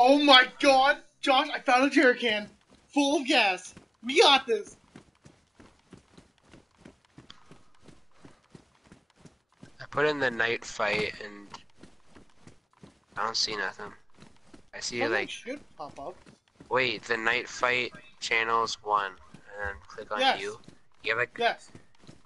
Oh my god! Josh, I found a jerry can full of gas. We got this. I put in the Knight Fight and I don't see nothing. I see Something like should pop up. wait, the Knight Fight channel's one, and click on Yes. you. You have like Yes.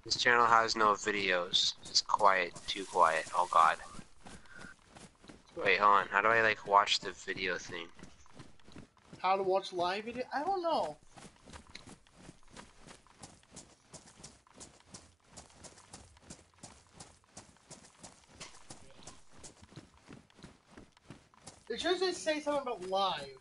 this channel has no videos. It's quiet, too quiet. Oh god. Wait, hold on. How do I like watch the video thing? How to watch live video? I don't know. It should just say something about live.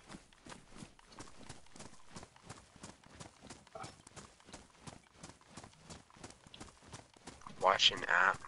Watch an app.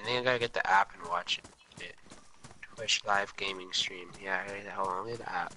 I think I gotta get the app and watch it. it. Twitch live gaming stream. Yeah, I gotta get the, hold on, let me get the app.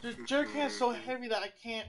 The jerry can is so heavy that I can't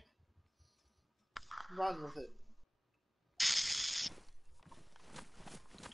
run with it.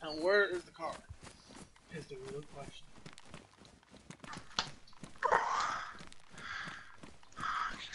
And where is the car? Is the real question.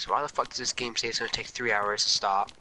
So why the fuck does this game say it's gonna take three hours to stop?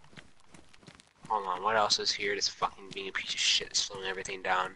Hold on, what else is here? This fucking being a piece of shit slowing everything down.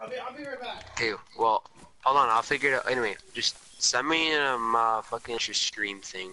I'll be, I'll be right back. Okay, well, hold on, I'll figure it out. Anyway, just send me a uh, fucking your stream thing.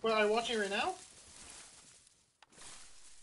What, are you watching right now?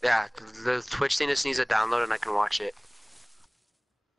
Yeah, the Twitch thing just needs a download and I can watch it.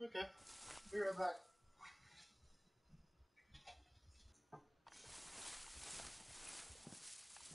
Okay. Be right back.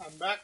I'm back.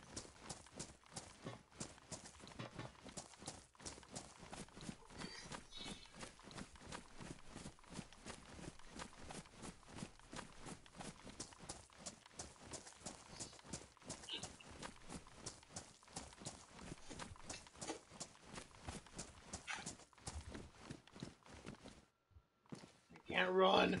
I can't run.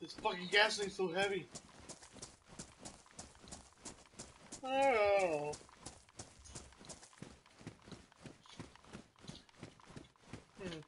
This fucking gas thing's so heavy. Oh. Hmm.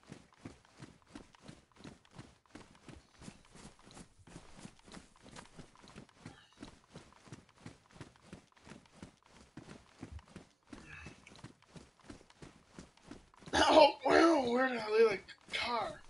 Oh, wow, where did I leave the car?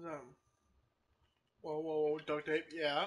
What's that? Whoa, whoa, whoa, duct tape, yeah.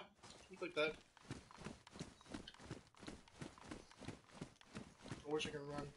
Look like that. I wish I could run.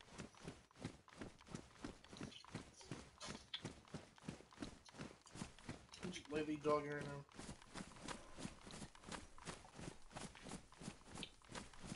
I'm just dogging right now.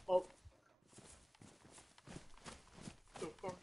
Oh. The fuck?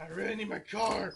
I really need my car.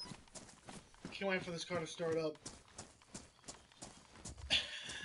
Can't wait for this car to start up.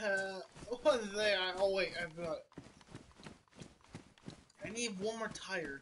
Uh, what's there? I- Oh wait, I've got. I need one more tire.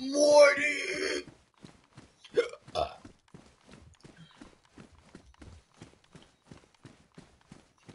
Morty!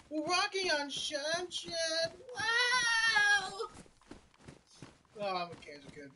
We're rocking on sunshine. Wow! Oh, I'm a cancer kid.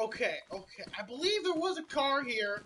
Okay, okay. I believe there was a car here.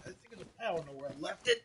I think it's a, I don't know where I left it.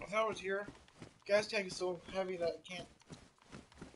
I thought it was here. Gas tank is so heavy that I can't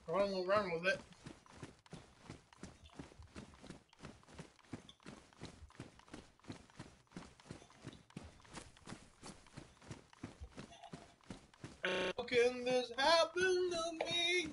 run around with it. How can this happen to me?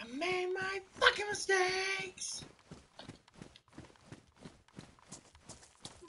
I made my fucking mistakes.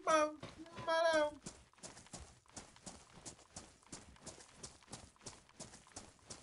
Boom, ba-dum.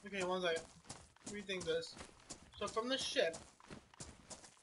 Okay, one second. This. So from the ship,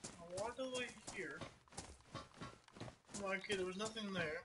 I walked all the way here. Okay, there was nothing there.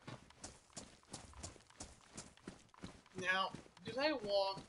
Now, did I walk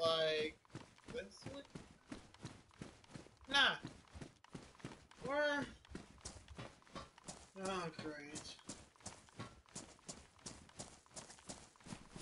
like this way? Nah. Where? Oh, great.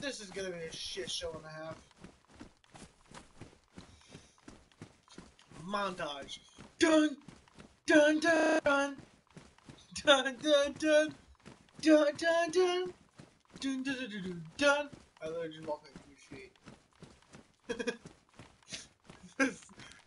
This is gonna be a shit show and a half. Montage. Dun, dun, dun, dun, dun, dun, dun, dun, dun, dun, dun, dun, dun, dun, dun. I literally just walked like two feet.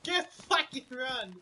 Get fucking run!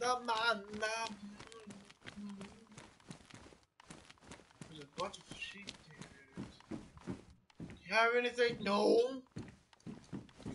Not man, not. There's a bunch of sheep dudes. Do you have anything? No!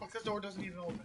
Fuck, this door doesn't even open.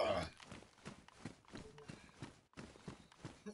Ugh.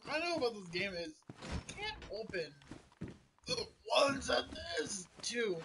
I know about this game is you can't open the ones at this too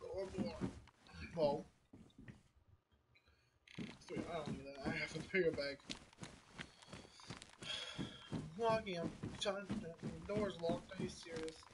or more. Well, three, I don't do that. I have a bigger bag. I'm walking, I'm trying. The door's locked. Are you serious?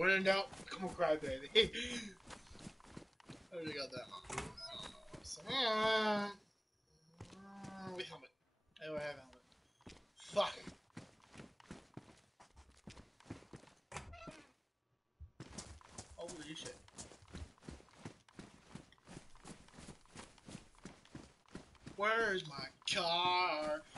When in doubt, come on, cry, I already got that. One. So.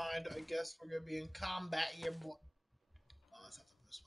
Mind. I guess we're gonna be in combat here, boy. Oh, that's not this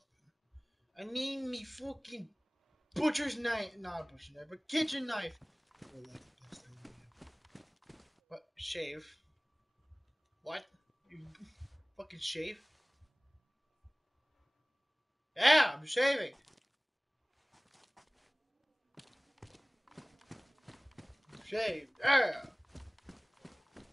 weapon. I need me fucking butcher's knife. Not a butcher's knife, but kitchen knife. The best. What? Shave? What? You fucking shave? Yeah, I'm shaving. Shave. Yeah.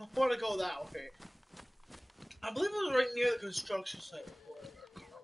I want to go that way. I believe it was right near the construction site where our car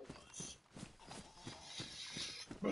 was.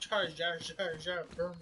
charge, charge, charge, charge, boom,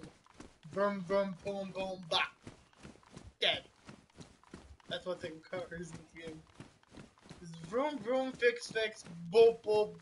boom, boom, boom, boom, back. Dead. That's what the car is in the game. It's vroom, vroom, fix, fix, boop, boop,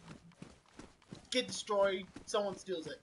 get destroyed, someone steals it.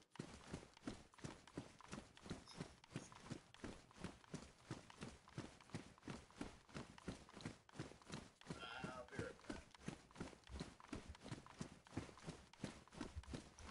I'll be right back.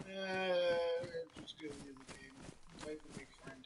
Uh, just go to the other game. Wait for me, friend.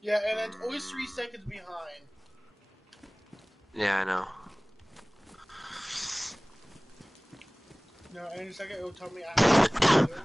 Yeah, three seconds behind. Yeah, I know. No, in a second it'll tell me I have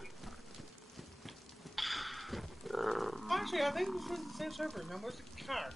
Um, Actually, I think this was the same server. Now, where's the car?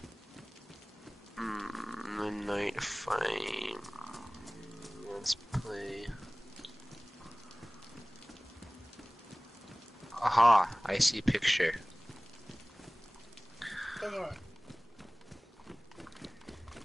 mm, Midnight Fine. Let's play. Aha, I see picture.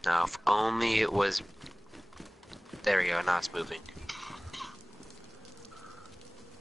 Now, if only it was. There we go. Now it's moving.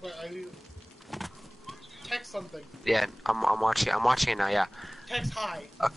Wait, I do. Text something. Yeah, I'm. I'm watching. I'm watching it now. Yeah. Text hi. Okay.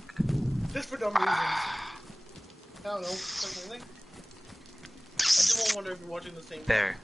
Just for dumb reasons. I don't know. Something. I just wonder if you're watching the same. There.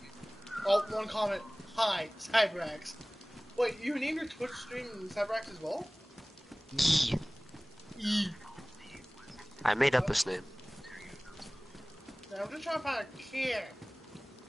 Oh, one comment. Hi, Cyberax. Wait, you named your Twitch stream Cyberax as well? E. I made up this name. I'm just trying to find a kid.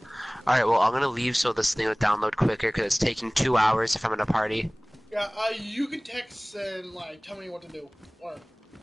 All right. Well, I'm gonna leave so this thing will download quicker because it's taking two hours if I'm at a party. Yeah, uh, you can text and like tell me what to do, or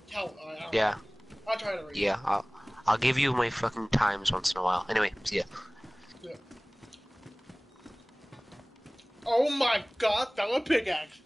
tell. Uh, Yeah. know. I'll try to read. Yeah. I'll. I'll give you my fucking times once in a while. Anyway, see ya. Oh my god, that was a pickaxe.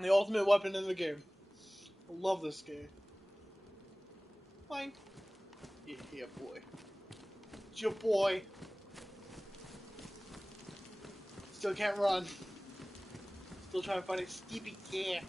The ultimate weapon in the game. I love this game. Fine. Yeah, yeah, boy. It's your boy. Still can't run. Still trying to find a steepy cat.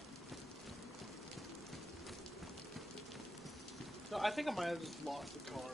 No, I think I might have just lost the car.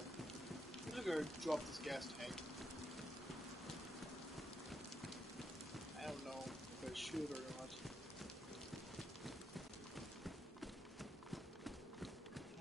I'm just gonna drop this gas tank. I don't know if I shoot or not.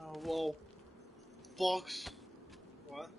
Oh, whoa. Box. What?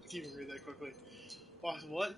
Let's even read that quickly. Box what?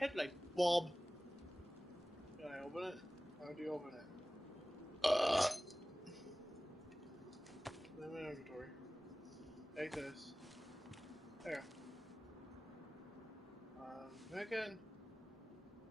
Headlight bulb. Can I open it? How do you open it? Uh. Name my inventory. Take this. There. Um, make it.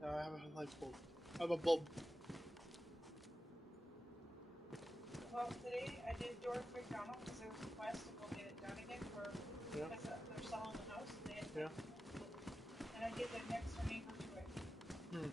No, I have a light bulb. I have a bulb. Well, today I did George McDonald because there was a request to go get it done again for, Yeah. because uh, they're selling the house. and They had Yeah. And I did the next door neighbor to it. Hmm.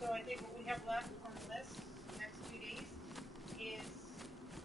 So I think what we have left on the list, next two days, is,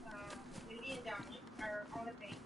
um, Lindy and Downey are on a date.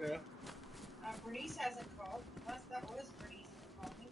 Yeah. Uh, Bernice hasn't called, unless that was Bernice that called me.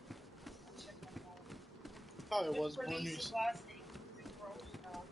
I'll check my phone. If was Bernice's Bernice. last name, is it Gross? No.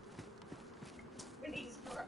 Bernice Gross.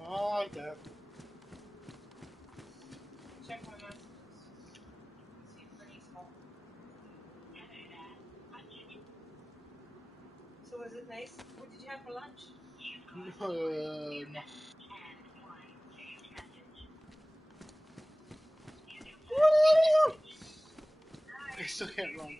I like that. Check my messages. See if Bernice called. So was it nice? What did you have for lunch? No. I still can't run.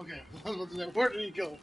Okay, where did he go?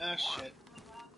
Ah, shit.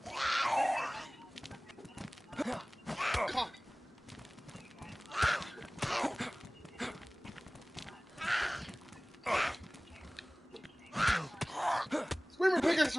Cock.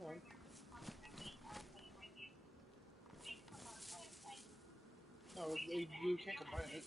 One. Oh, they, you can't combine it.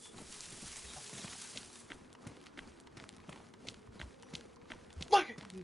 Fuck it! Can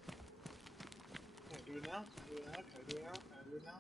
I do it now? Can I do it now? Can I do it now? Can I do it now?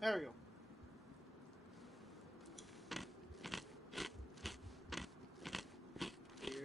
There we go.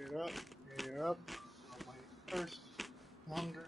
Get up, get up. My first hunger.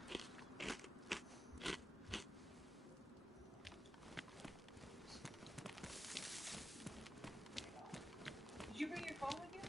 Did you bring your phone with you?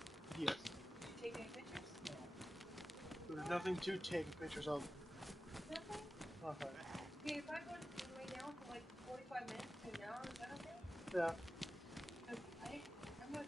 Yes. Did you take any pictures? There's nothing to take pictures of. Nothing? Okay. Okay, if I go to right now for like forty-five minutes between now, is that okay? Yeah. I, I'm gonna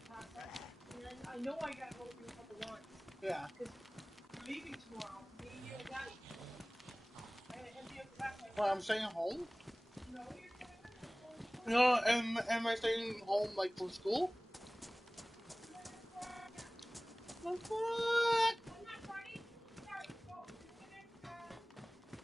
and then I know I gotta go through a couple lines. Yeah. We're leaving tomorrow, me, you, and Daddy. I'm gonna empty out the back. of my Well, car. I'm staying home. No, you're coming. No, am, am I staying home like from school? the fuck? I'm not Friday. Sorry, go. We're next, uh,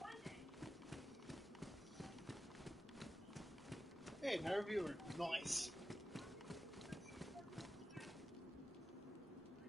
Monday. Hey, another viewer. Nice.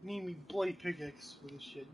I need me bloody pickaxe for this shit.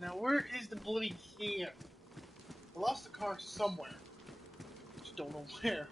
Now where is the bloody can? I lost the car somewhere. Just don't know where.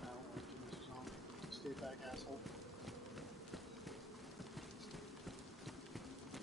I don't want to do this zombie. Stay back, asshole.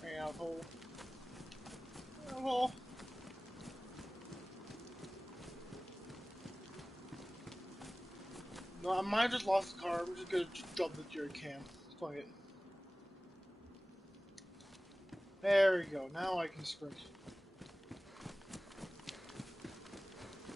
Hey, asshole. Asshole. No, I might just lost the car. I'm just gonna drop the jerry can. Fuck it. There we go. Now I can sprint.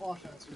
Launch answer.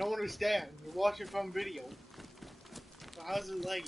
I don't understand. You're watching from video. So how's it like?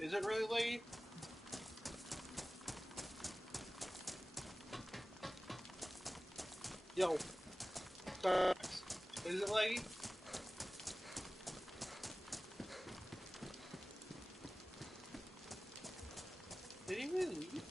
Is it really late? Yo. Thanks. Is it lady? Did he really leave?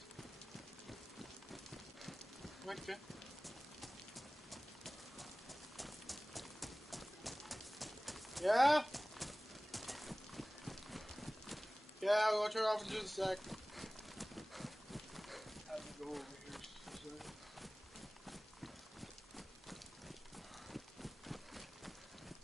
Okay. Yeah? Yeah, I'll turn off in just a sec.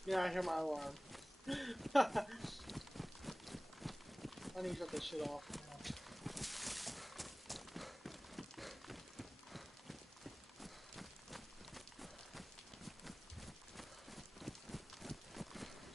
Yeah, I hear my alarm. I need to shut this shit off.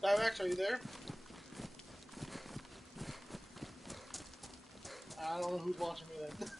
now. Dimax, are you there? I don't know who's watching me then.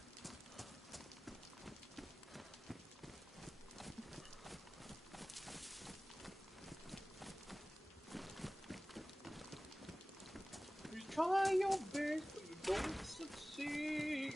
You try your best, but you don't succeed.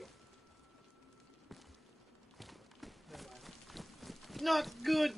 Never mind. Not good.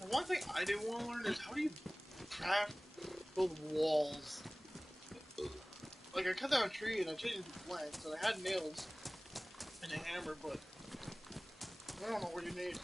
The one thing I didn't want to learn is how do you craft build walls? Cut down a tree and I changed it to planks, so I had nails and a hammer, but I don't know what you need.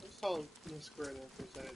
Let's tell Miss Square there for a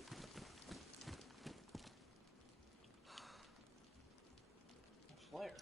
flare.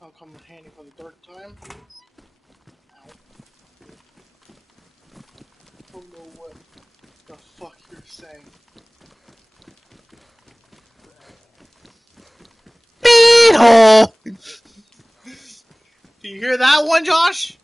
That'll come handy for the dark time. Ow. Don't know what the fuck you're saying. Beetle! Do you hear that one, Josh?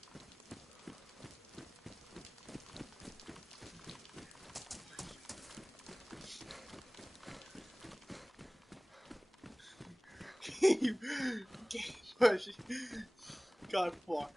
Game, game push. God fuck.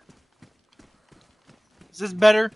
Is this better?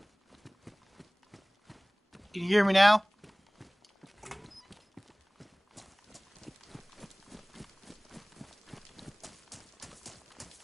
Can you hear me now?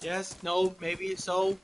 Yes, no, maybe, so,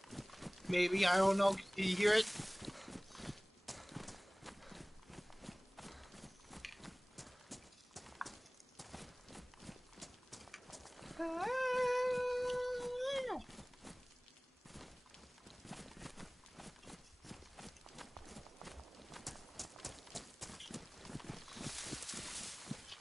maybe, I don't know. Can you hear it?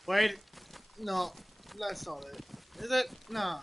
Wait, no, that's not it. Is it? Nah.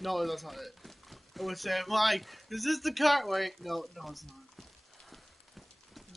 No, that's not it. I would say, like, is this the car? Wait, no, no, it's not.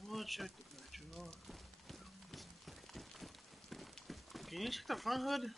I will check the can you check the front hood?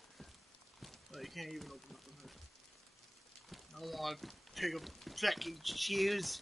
Oh, you can't even open the front hood. I want to take a second choose.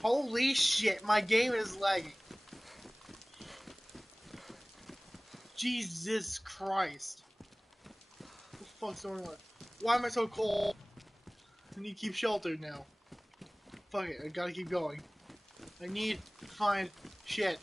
Holy shit, my game is lagging. Jesus Christ. What the fuck's going on? Why am I so cold? I need to keep sheltered now. Fuck it, I gotta keep going. I need to find shit.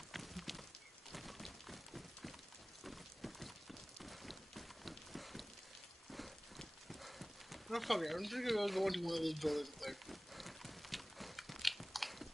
No, fuck it, I'm just gonna go into one of those buildings up there.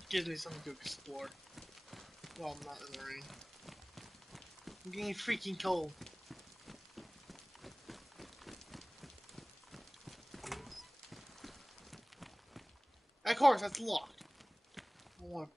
Gives me something to explore. Well, I'm not in the rain. I'm getting freaking cold. Of course, that's locked. I want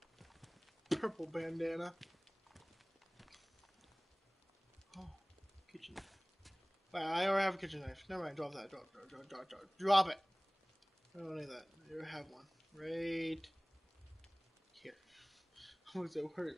purple bandana. Oh, kitchen knife. Wait, I already have a kitchen knife. Never mind, drop that. Drop, drop, drop, drop, drop. Drop it. I don't need that. I already have one. Right here. What's that word?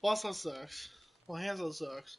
Boss house Well, Hansel sucks.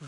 Uh,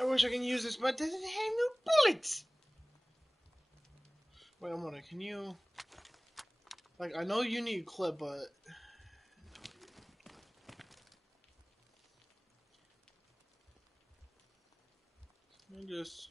I wish I can use this, but doesn't have no bullets! Wait a minute, can you... Like, I know you need a clip, but... Let me just...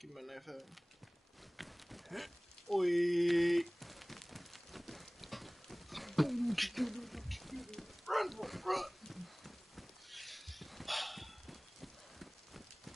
Get my knife out. Oi! Run, run!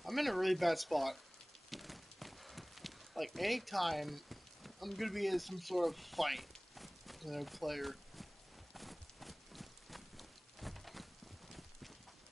I'm in a really bad spot. Like, anytime I'm gonna be in some sort of fight with another player.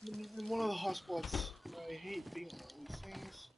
In one of the hotspots, I hate being on these things.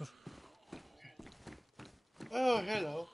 Oh, hello.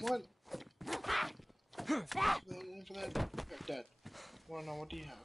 Sure, one. For that, for what do you have?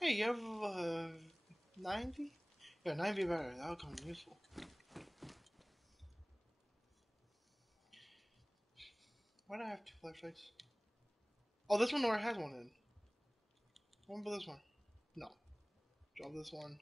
Hey, you have uh, 90? Yeah, 90 better. That'll come useful. Why do I have two flashlights? Oh, this one already has one in. What about this one? No. Drop this one.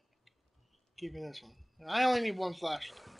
Keep me this one. I only need one flashlight.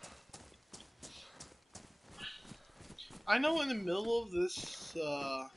I know in the middle of this uh,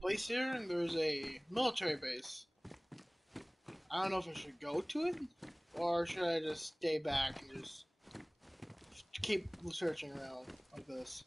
place here, there's a military base. I don't know if I should go to it, or should I just stay back and just keep searching around like this.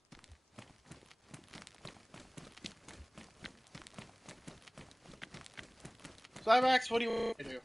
Cymax, what do you want to do?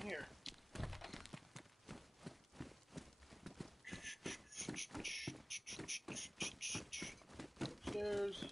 Not here. Upstairs.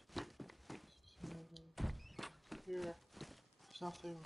Here. There's nothing.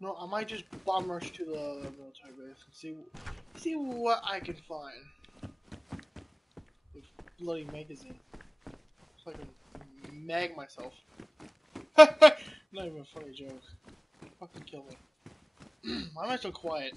No, I might just bomb rush to the military base and see see what I can find. Bloody magazine. So I can mag myself. Not even a funny joke. Fucking kill me. Why am I so quiet?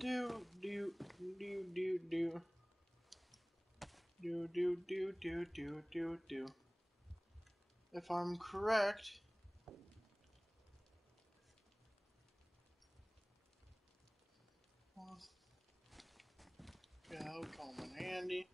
Do do do do do do do do do do do do. If I'm correct. well, Yeah, that would come in handy.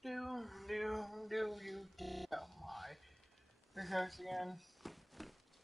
Do, do, do, you, do. Oh my. Pickaxe again.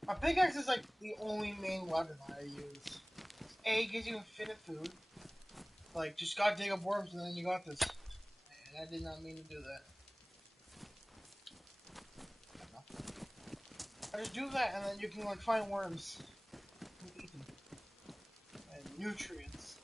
My pickaxe is like the only main weapon I use. A gives you infinite food. Like, just gotta dig up worms and then you got this. And I did not mean to do that. I just do that and then you can like find worms. And. And nutrients.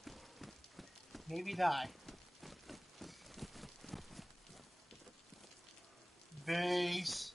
Maybe die. Base.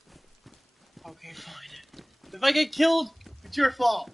Okay, fine. If I get killed, it's your fault.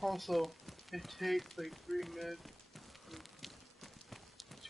Also, it takes like three minutes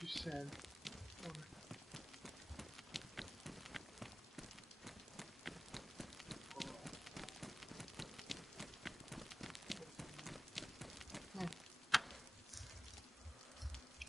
to send. over.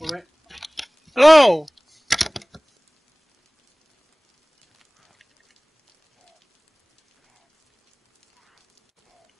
Alright. Hello!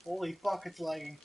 Holy fuck, it's lagging.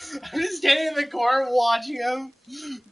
I'm just standing in the corner watching him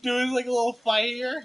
doing like a little fight here.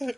uh,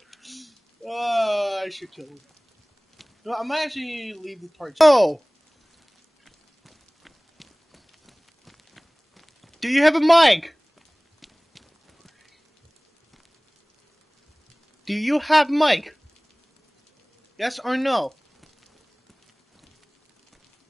I should kill him. No, I might actually leave the part. Oh! Do you have a mic? Do you have mic? Yes or no?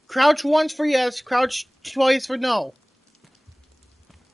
Crouch once for yes, crouch twice for no.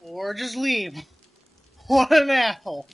Or just leave. What an asshole.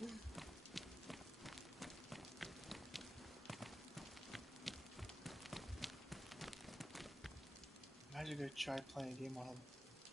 Imagine I try playing a game on him.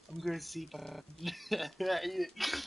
I'm gonna see, but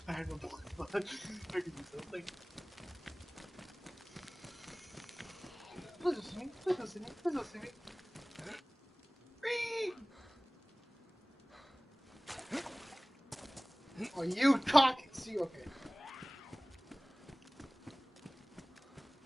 I don't know, but I can do something. Please listen to me, please listen to me, please listen to me. Are you talking? See, you okay.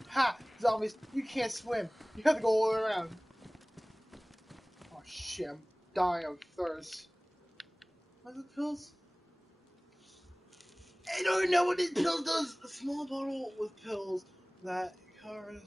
Ha! Zombies, you can't swim. You have to go all around. Oh shit, I'm dying of thirst. What are the pills? I don't know what these pills does. A small bottle with pills that covers.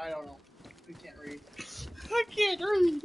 I don't know. I can't read. I can't read.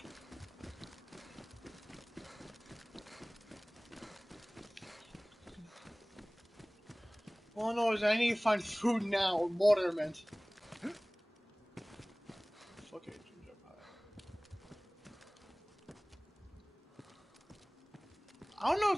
All I know is I need to find food now or waterment. Fuck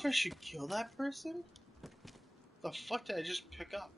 I I should kill that person. The fuck did I just pick up?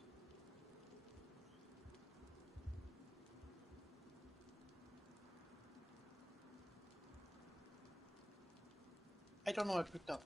I don't know what I picked up.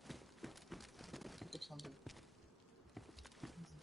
Picked up something. This?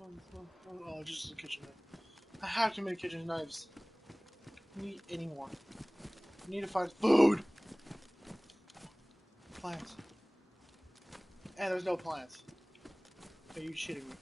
Oh, oh, oh, oh, just a kitchen knife. I have to make kitchen knives. I Need any more. I Need to find food! Plants. And there's no plants. Are you shitting me?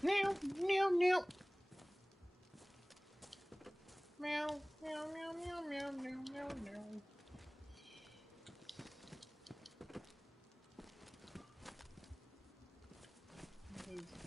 Meow, meow, meow, meow meow, meow, meow, meow, meow, meow, meow.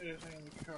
There's anything in the car.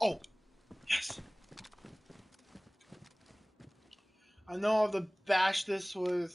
Oh, yes. Have to bash this with.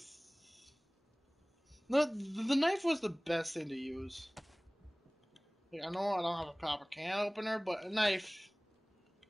No, the knife was the best thing to use. Like, I know I don't have a proper can opener, but a knife,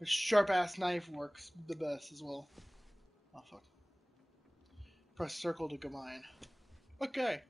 a sharp ass knife works the best as well. Oh fuck. Press circle to combine. Okay.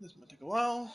This might take a while.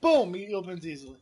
Boom! He opens easily.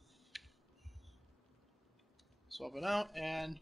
Swap it out and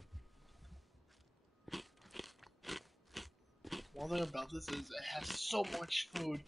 One thing about this is it has so much food.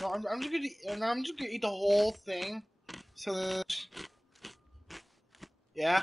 No, I'm, I'm just gonna eat, I'm just gonna eat the whole thing. So then, yeah.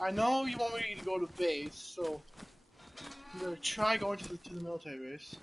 I know you want me to go to base, so I'm gonna try going to the to the military base.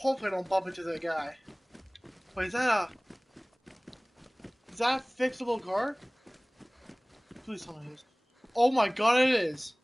Hopefully, I don't bump into that guy. Wait, is that a is that a fixable car? Please tell me it is. Oh my god, it is.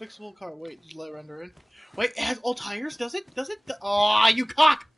Fixable car. Wait, just let render in. Wait, it has all tires? Does it? Does it? Ah, you cock!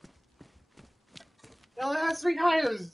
It has three tires.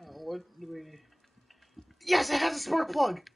Oh, what do we? Yes, it has a spark plug.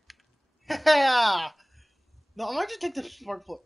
Yeah. No, I might just take the spark plug.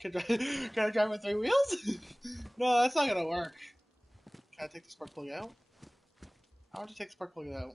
Can I, can I drive with three wheels? no, that's not gonna work. Can I take the spark plug out? I want to take the spark plug out.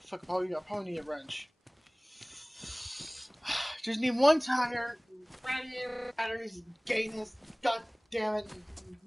Fuck, probably, I probably need a wrench. Just need one tire, batteries, gainless, god damn it,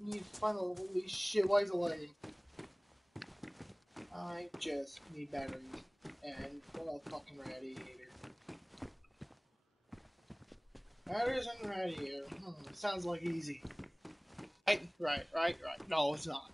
need final, holy shit, why is it lagging? I just need batteries, and well, fucking radiator. Batteries and radiator, hmm, sounds like easy. Right, right, right, right, no it's not.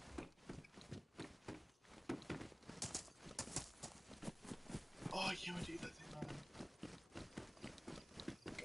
Oh, I can't eat that thing.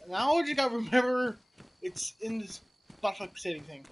Now just gotta remember it's in this butterfly city thing.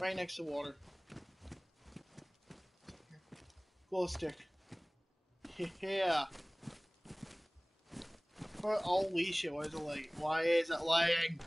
Right next to water. Glow stick. Yeah. Holy shit, why is it late? Why is it lagging?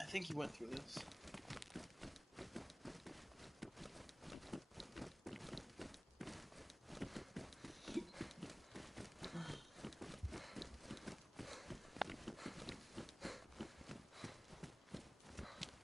I think he went through this.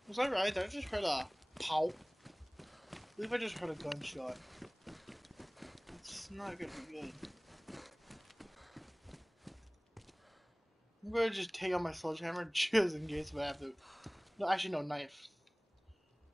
Was I right? I just heard a pow. Believe I just heard a gunshot. It's not gonna be good. I'm gonna just take out my sledgehammer just in case if I have to. No, actually, no, knife.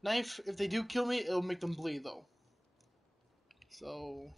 Knife, if they do kill me, it'll make them bleed, though. So.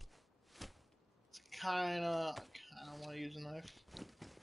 It's kinda. I kinda wanna use a knife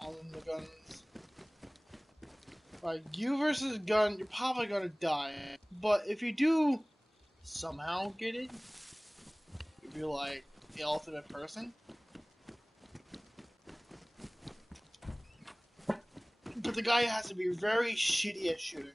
on the guns. Like, you versus gun, you're probably gonna die. But if you do somehow get it, you'd be like the ultimate person. But the guy has to be very shitty at shooting.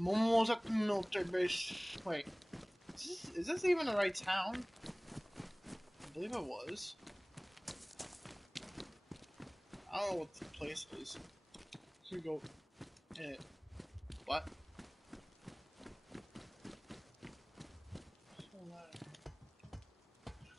Momozaki military base. Wait, is this, is this even the right town? I believe it was. I don't know what the place is. Should we go in it? What?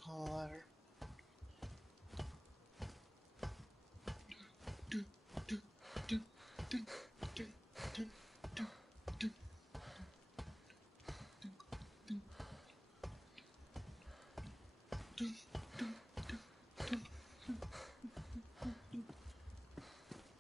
Call a ladder. Do, do, do.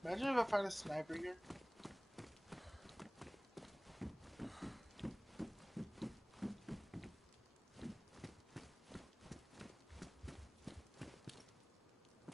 Imagine if I find a sniper here.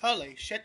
Holy shit.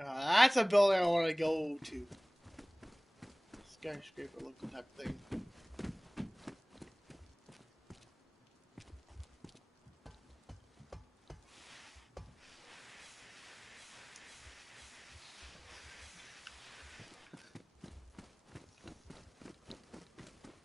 Uh, that's a building I want to go to. Skyscraper looking type thing.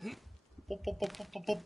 Boop, boop, boop, boop, boop, boop.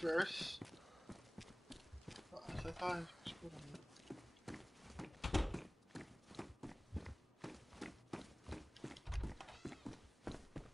First. Oh, I thought I screwed on that.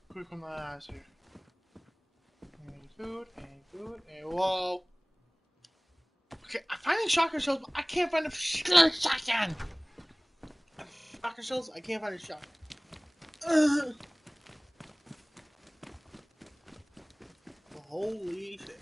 Quick on my eyes here. Any food, any food, any whoa. Okay, I'm finding shotgun shells, but I can't find a shotgun. Shotgun shells, I can't find a shotgun. Ugh. Holy shit.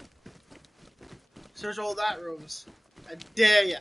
Search all that rooms. I dare ya.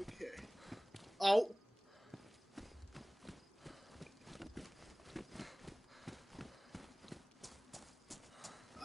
Okay. Oh.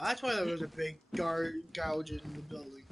That's why there was a big gar- gouge in the building.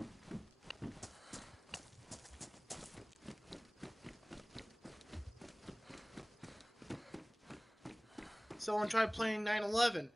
Someone tried playing 9/11.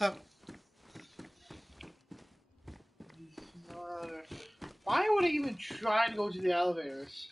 Why would I even try to go to the elevators?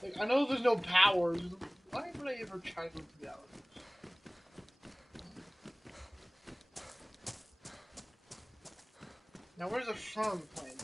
Like, I know there's no power, would I ever try to do the? Now, where's the front plane?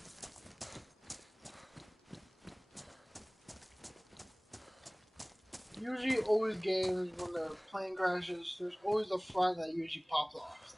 Usually, always games when the plane crashes, there's always the front that usually pops off.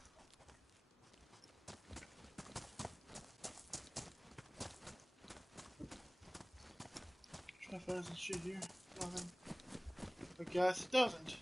Try to find some shit here. Nothing. Guess it doesn't.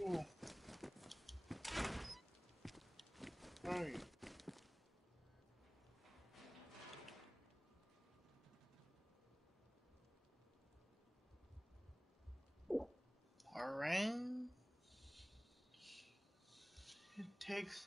Ooh. Alright. Alright. It takes.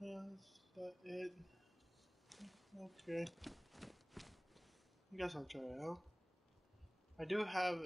Yes, that it. Okay. I guess I'll try it out. I do have a.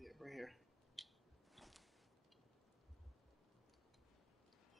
Yeah, right here.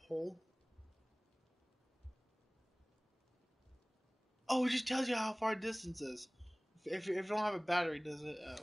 Hold. Oh, it just tells you how far distance is. If, if, if you don't have a battery, does it uh?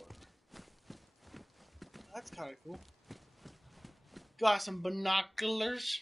That's kind of cool. Got some binoculars.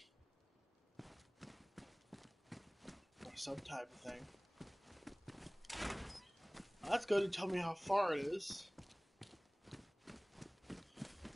Or some type of thing. That's good to tell me how far it is.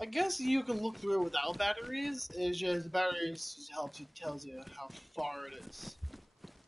I guess you can look through it without batteries. It's just the batteries helps you tells you how far it is.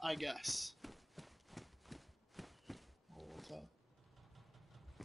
I guess. What's that?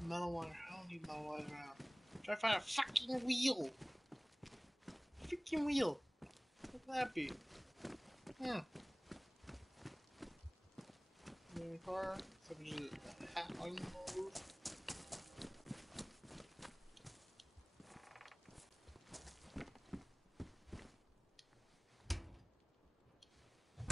Metal wire. I don't need metal wires around. Try to find a fucking wheel. Freaking wheel. What would that be? Hmm. Car.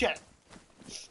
Shit. Is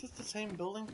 this the same building?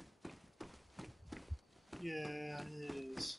Yeah, it is.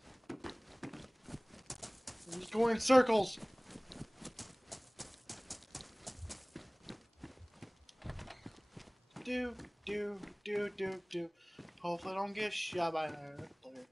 I'm just going in circles. Do, do, do, do, do. Hopefully I don't get shot by. Okay.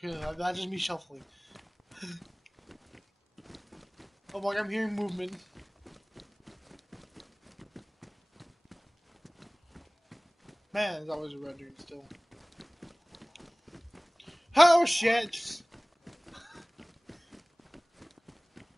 Yeah, that's just me shuffling. oh my, I'm hearing movement. Man, that was rendering still. Oh shit!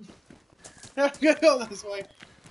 I'm gonna go this way.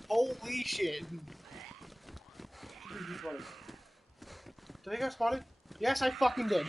Holy shit! Did I get spotted? Yes, I fucking did.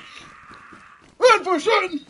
Run for shit! Get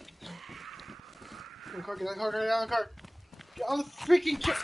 on the car, get on the car, get on the car. Get on the freaking car.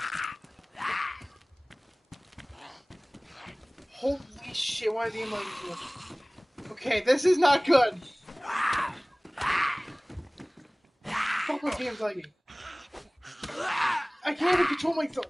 Holy shit, why is the here? Okay, this is not good. Fuck my game's lagging. I can't even control myself.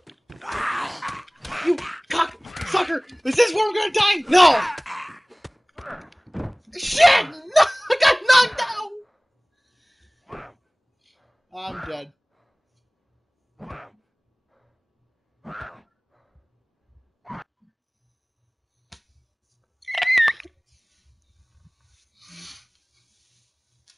You cock sucker! Is this where I'm gonna die? No! Shit! No! I got knocked out! I'm dead.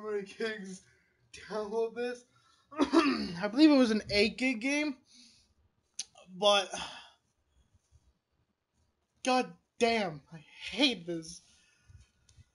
how many gigs download this. I believe it was an 8 gig game. But. God damn, I hate this.